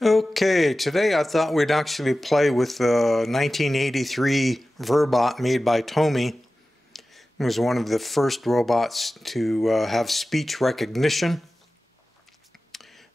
Okay, today I thought we'd actually play with the 1983 Verbot made by Tomy. It was one of the first robots to uh, have speech recognition.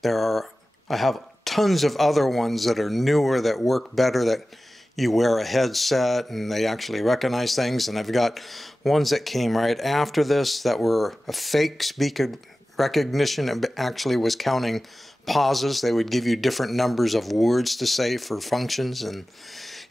There are, I have tons of other ones that are newer that work better that you wear a headset and they actually recognize things. And I've got ones that came right after this that were a fake speaker recognition. It actually was counting pauses. They would give you different numbers of words to say for functions. And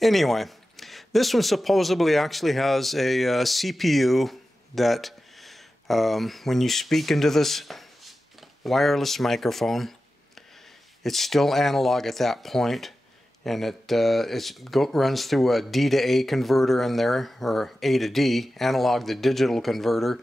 anyway, this one supposedly actually has a uh, CPU that um, when you speak into this wireless microphone, it's still analog at that point, and it uh, go, runs through a D to A converter in there, or A to D, analog to digital converter.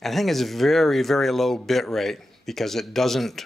And I think it's very, very low bit rate because it doesn't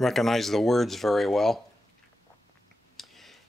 recognize the words very well.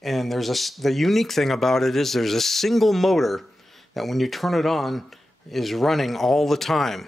And there's a, the unique thing about it is there's a single motor that when you turn it on is running all the time,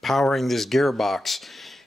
powering this gearbox.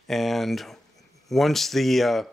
And once the uh,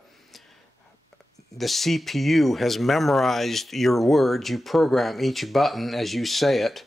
the CPU has memorized your words, you program each button as you say it,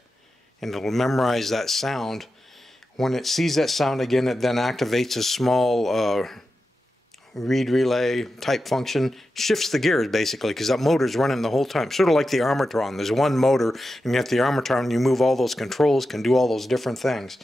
and it'll memorize that sound. When it sees that sound again, it then activates a small uh, reed relay type function shifts the gears basically because that motor is running the whole time. Sort of like the armatron. There's one motor and yet the armatron you move all those controls can do all those different things.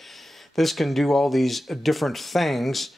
This can do all these different things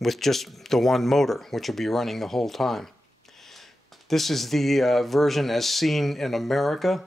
with just the one motor which will be running the whole time. This is the uh, version as seen in America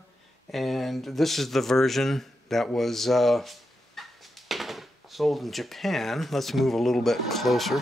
and this is the version that was uh, sold in Japan. Let's move a little bit closer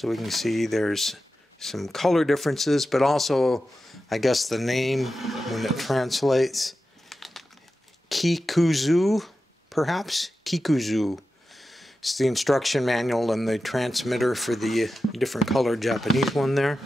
so we can see there's some color differences, but also, I guess the name when it translates, Kikuzu, perhaps? Kikuzu. It's the instruction manual and the transmitter for the different color Japanese one there.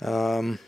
Um,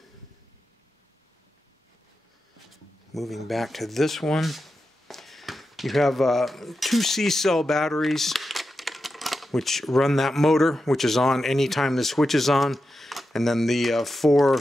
moving back to this one. You have uh, two C-cell batteries which run that motor, which is on anytime the switch is on. And then the uh, four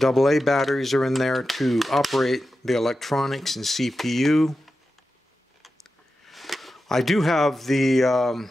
AA batteries are in there to operate the electronics and CPU. I do have the um,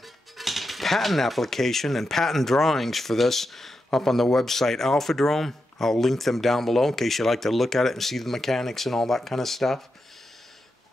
patent application and patent drawings for this up on the website Alphadrome. I'll link them down below in case you'd like to look at it and see the mechanics and all that kind of stuff.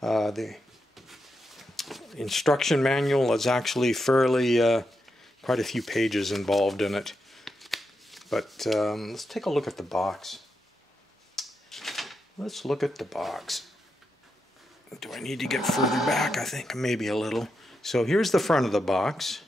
Uh, the instruction manual is actually fairly uh, quite a few pages involved in it. But um, let's take a look at the box. Let's look at the box. Do I need to get further back? I think maybe a little. So here's the front of the box.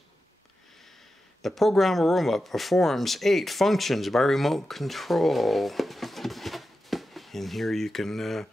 The programmer robot performs eight functions by remote control. And here you can uh,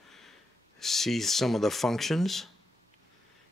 see some of the functions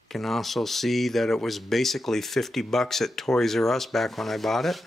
can also see that it was basically 50 bucks at Toys R Us back when I bought it.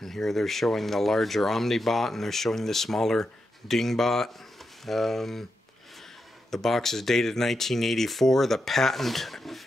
And here they're showing the larger Omnibot and they're showing the smaller Dingbot. Um, the box is dated 1984. The patent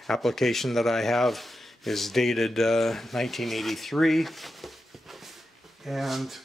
application that I have is dated uh, 1983. And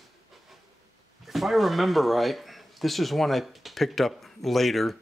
if I remember right, this is one I picked up later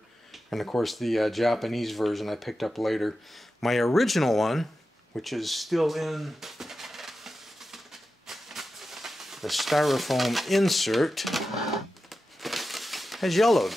and of course the uh, Japanese version I picked up later. My original one, which is still in the styrofoam insert, has yellowed.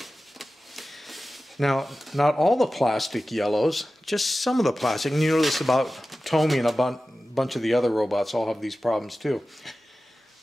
Now, not all the plastic yellows, just some of the plastic. And you notice about Tomy and a bunch of the other robots all have these problems too.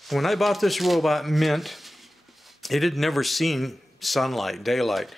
When I bought this robot Mint, it had never seen sunlight, daylight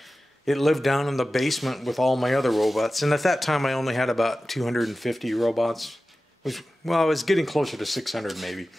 it lived down in the basement with all my other robots. And at that time, I only had about 250 robots. Which, well, I was getting closer to 600 maybe.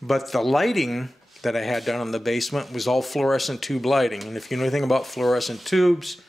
But the lighting that I had down in the basement was all fluorescent tube lighting. And if you know anything about fluorescent tubes,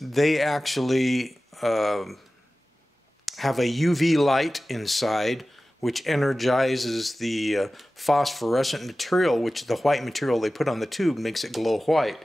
they actually uh, have a UV light inside which energizes the uh, phosphorescent material, which the white material they put on the tube makes it glow white.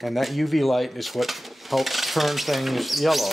And that UV light is what helps turn things yellow.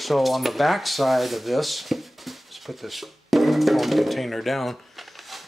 So on the back side of this, let's put this container down.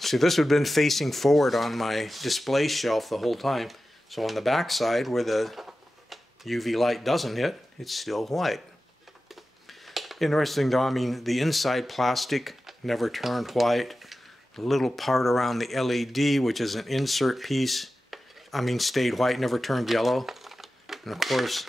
See, this would have been facing forward on my display shelf the whole time. So on the back side where the UV light doesn't hit, it's still white. Interesting though, I mean, the inside plastic never turned white. Little part around the LED, which is an insert piece, I mean, stayed white, never turned yellow. And of course,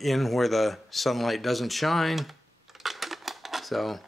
in where the sunlight doesn't shine. So,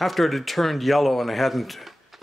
after it had turned yellow and I hadn't,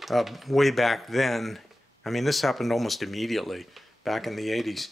uh, way back then, I mean, this happened almost immediately, back in the 80s.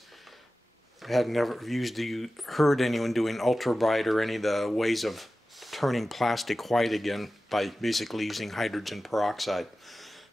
I had never used you heard anyone doing ultra bright or any of the ways of turning plastic white again by basically using hydrogen peroxide.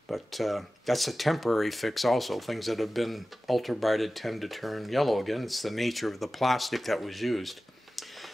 But uh, that's a temporary fix also. Things that have been ultra brighted tend to turn yellow again. It's the nature of the plastic that was used.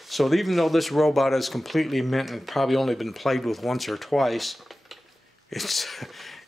So even though this robot is completely mint and probably only been played with once or twice, it's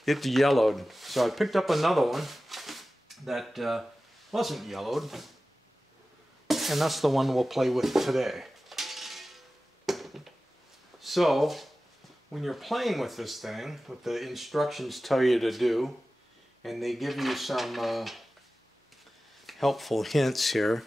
it yellowed. So I picked up another one that uh, wasn't yellowed and that's the one we'll play with today. So, when you're playing with this thing, what the instructions tell you to do, and they give you some uh, helpful hints here.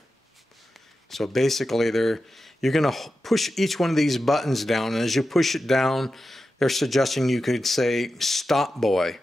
So basically, they're you're going to push each one of these buttons down, and as you push it down, they're suggesting you could say "Stop, boy,"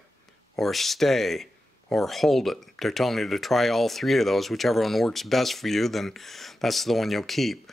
or "Stay." or hold it. They're telling you to try all three of those. Whichever one works best for you, then that's the one you'll keep.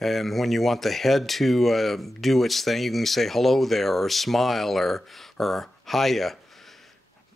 And when you want the head to uh, do its thing, you can say hello there, or smile, or, or hiya,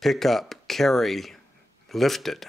pick up, carry, lift it.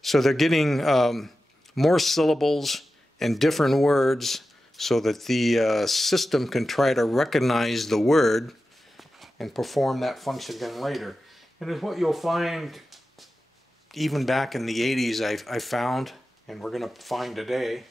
So they're getting um, more syllables and different words so that the uh, system can try to recognize the word and perform that function again later. And what you'll find even back in the 80s, I, I found, and we're going to find today,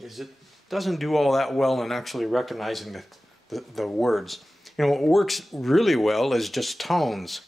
is it doesn't do all that well in actually recognizing the, the, the words. You know, what works really well is just tones.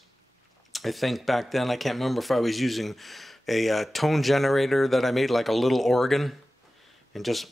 I think back then, I can't remember if I was using a uh, tone generator that I made like a little organ and just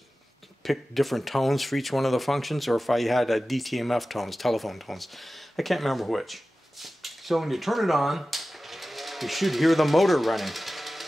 pick different tones for each one of the functions, or if I had a DTMF tones, telephone tones. I can't remember which. So when you turn it on, you should hear the motor running.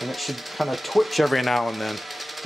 And it should kind of twitch every now and then.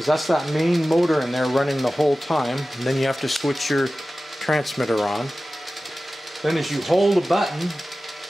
Because that's that main motor in there running the whole time. And then you have to switch your transmitter on. Then as you hold a button,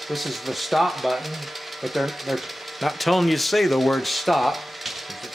this is the stop button, but they're, they're not telling you to say the word stop,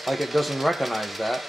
like it doesn't recognize that.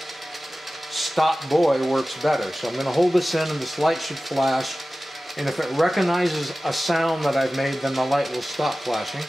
Stop boy works better. So I'm going to hold this in and this light should flash. And if it recognizes a sound that I've made, then the light will stop flashing.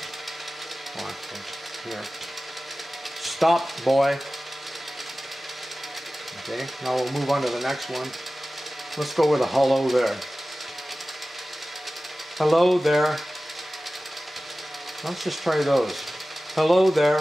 Here. Stop, boy. Okay, now we'll move on to the next one. Let's go with a hello there. Hello there. Let's just try those. Hello there.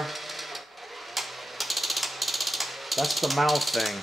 That's the mouth thing.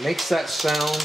It makes that sound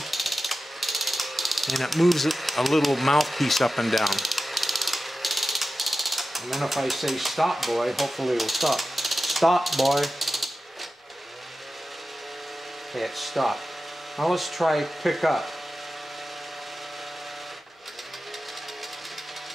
and it moves a little mouthpiece up and down. And then if I say stop boy, hopefully it'll stop. Stop boy. Okay, it stopped. Now let's try pick up.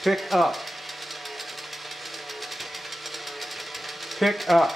Pick up. Pick up.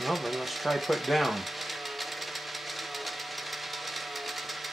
Well, then let's try put down.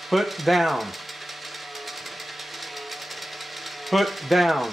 Put down. Put down.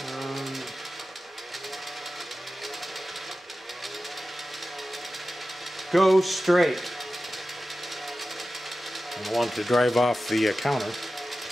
Um, go straight. I want to drive off the uh, counter.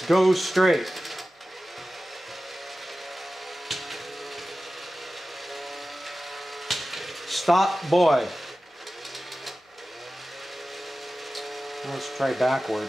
Go straight. Stop, boy. Let's try backward.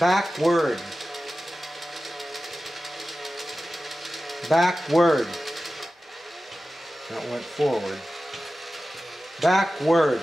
Backward. Backward. That went forward. backward.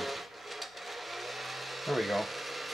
There we go.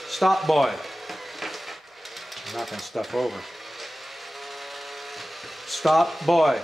Stop boy. Knocking stuff over. Stop boy.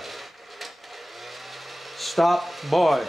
Stop boy.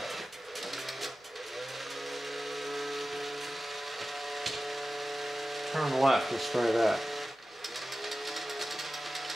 Turn left, let's try that.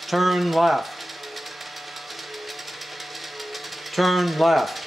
Turn left. Turn left.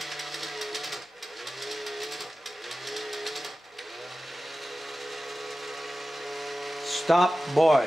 Stop boy.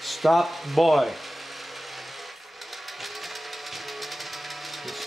Stop boy.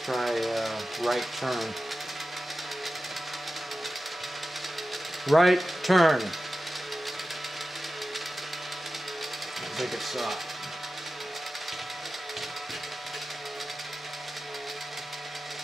Try uh, right turn. Right turn. I think it's uh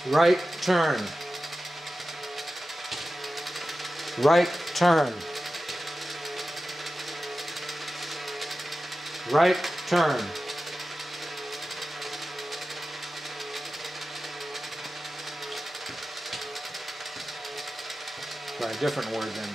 Right turn. Right turn. Right turn. Try a different word then.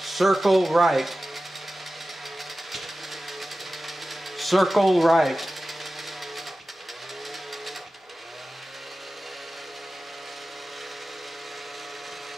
Circle right. Circle right.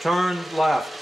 Turn left.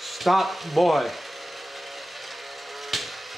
Stop boy.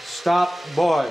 Stop boy.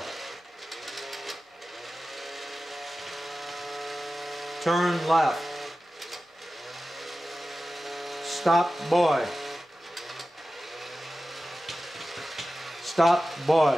Turn left. Stop boy. Stop boy.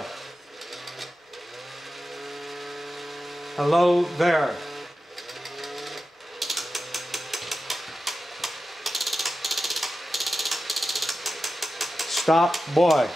Hello there. Stop boy.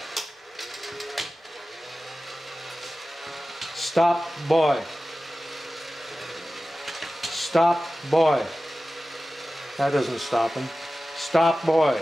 Stop boy. Stop boy. That doesn't stop him. Stop boy.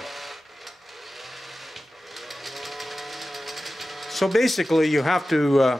So basically you have to uh,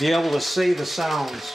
be able to say the sounds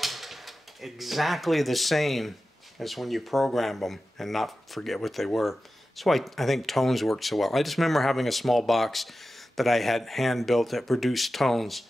exactly the same as when you program them and not forget what they were. That's why I think tones work so well. I just remember having a small box that I had hand built that produced tones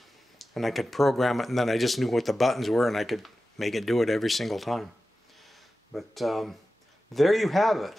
and I could program it and then I just knew what the buttons were and I could make it do it every single time. But um, there you have it.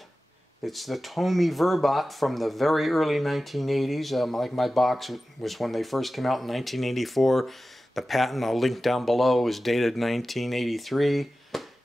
It's the Tomy Verbot from the very early 1980s. Um, like my box was when they first came out in 1984. The patent I'll link down below is dated 1983.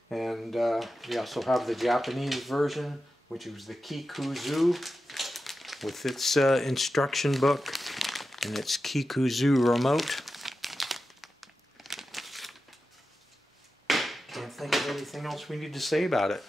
And uh, we also have the Japanese version which was the Kikuzu with its uh, instruction book and its Kikuzu remote. Can't think of anything else we need to say about it.